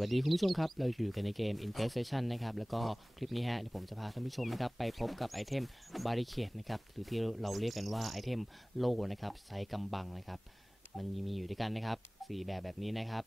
วัสดีคุณผู้ชมครับ เราอยู่กันในเกม Infestation นะครับ แล้วก็คลิปนี้ฮะเดี๋ยวผมจะพาท่านผู้ชมนะครับ ไปพบกับไอเทม Barricade นะครับ หรือที่เราเรียกกันว่าไอเทมโล่นะครับไซส์กำบังนะครับ มันมีอยู่ด้วยกันนะครับสี่แบบแบบนี้นะครับ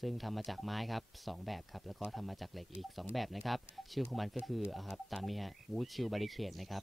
ซึ่งทำมาจากไม้ครับสองแบบครับ แล้วก็ทำมาจากเหล็กอีก 2 แบบนะครับ ชื่อของมันก็คืออ่าครับ ตามนี้ฮะ Wood Shield Barricade นะครับ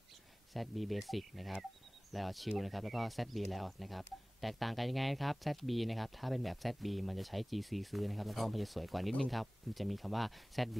ZB Basic นะครับ Layout Shield นะครับ แล้วก็ ZB Layout นะครับ แตกต่างกันยังไงครับ ZB นะครับ ถ้าเป็นแบบ ZB มันจะใช้ GC ซื้อนะครับ แล้วก็มันจะสวยกว่านิดนึงครับ มันจะมีคำว่า ZB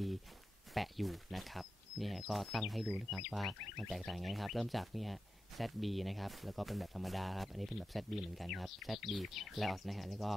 แปะอยู่นะครับ นี่ฮะก็ตั้งให้ดูนะครับว่ามันแตกต่างยังไงครับ เริ่มจากนี่ฮะ ZB นะครับ แล้วก็เป็นแบบธรรมดาครับ อันนี้เป็นแบบ ZB เหมือนกันครับ ZB Layout นะฮะแล้วก็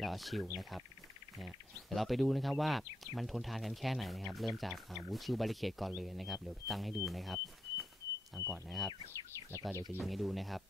Layout Shield นะครับนะฮะเดี๋ยวเราไปดูนะครับว่ามันทนทานกันแค่ไหนนะครับ เริ่มจากวูดชิลบาริเคดก่อนเลยนะครับ เดี๋ยวตั้งให้ดูนะครับตั้งก่อนนะครับ แล้วก็เดี๋ยวจะยิงให้ดูนะครับ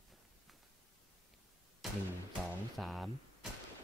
หนึ่งสองสาม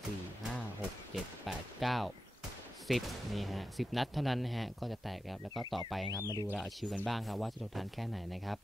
สี่ห้าหกเจ็ดแปดเก้าสิบนี่ฮะสิบนัดเท่านั้นนะฮะก็จะแตกครับแล้วก็ต่อไปนะครับมาดูเราชิวกันบ้างครับ ว่าจะทนทานแค่ไหนนะครับ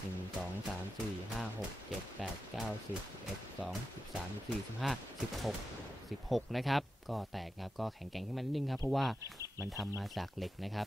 หนึ่งสองสามสี่ห้าหกเจ็ดแปดเก้าสิบเอ็ดสองสิบสามสิบสี่สิบห้าสิบหกสิบหกนะครับ ก็แตกครับก็แข็งแกร่งขึ้นมานิดนึงครับ เพราะว่ามันทำมาจากเหล็กนะครับ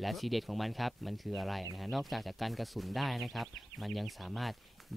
และทีเด็ดของมันครับ มันคืออะไรนะฮะ นอกจากจากการกระสุนได้นะครับ มันยังสามารถ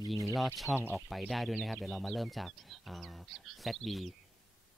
ยิงลอดช่องออกไปได้ด้วยนะครับ เดี๋ยวเรามาเริ่มจากอ่า ZB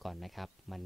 ก่อนนะครับ มัน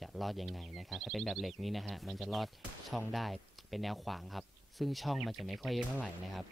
จะลอดยังไงนะครับ ถ้าเป็นแบบเหล็กนี้นะฮะ มันจะลอดช่องได้เป็นแนวขวางครับ ซึ่งช่องมันจะไม่ค่อยเยอะเท่าไหร่นะครับ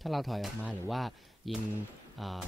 ถ้าเราถอยออกมาหรือว่ายิง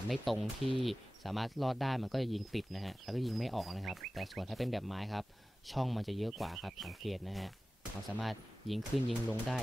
ไม่ตรงที่สามารถลอดได้มันก็จะยิงติดนะฮะ แล้วก็ยิงไม่ออกนะครับ แต่ส่วนถ้าเป็นแบบไม้ครับ ช่องมันจะเยอะกว่าครับ สังเกตนะฮะ เราสามารถยิงขึ้นยิงลงได้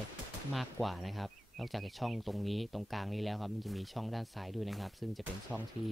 มากกว่านะครับ นอกจากช่องตรงนี้ตรงกลางนี้แล้วครับ มันจะมีช่องด้านซ้ายด้วยนะครับ ซึ่งจะเป็นช่องที่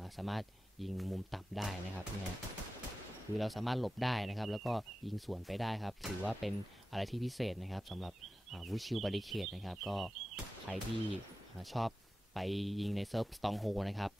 าสามารถยิงมุมต่ำได้นะครับเนี่ยคือเราสามารถหลบได้นะครับ แล้วก็ยิงสวนไปได้ครับ ถือว่าเป็นอะไรที่พิเศษนะครับสำหรับวูชิลบาริเคดนะครับ ก็ใครที่ชอบไปยิงในเซิร์ฟสตองโฮนะครับ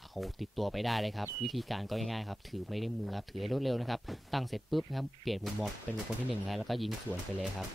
เอาติดตัวไปได้เลยครับ วิธีการก็ง่ายๆครับ ถือไม่ได้มือครับ ถือให้รวดเร็วนะครับ ตั้งเสร็จปุ๊บนะครับ เปลี่ยนมุมมองเป็นบุคคลที่หนึ่งครับแล้วก็ยิงสวนไปเลยครับ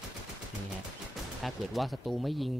นี่ฮะ ถ้าเกิดว่าศัตรูไม่ยิง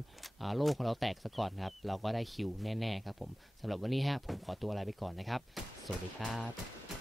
โล่ของเราแตกซะก่อนครับ เราก็ได้คิวแน่ๆครับผมสำหรับวันนี้ฮะผมขอตัวลาไปก่อนนะครับ สวัสดีครับ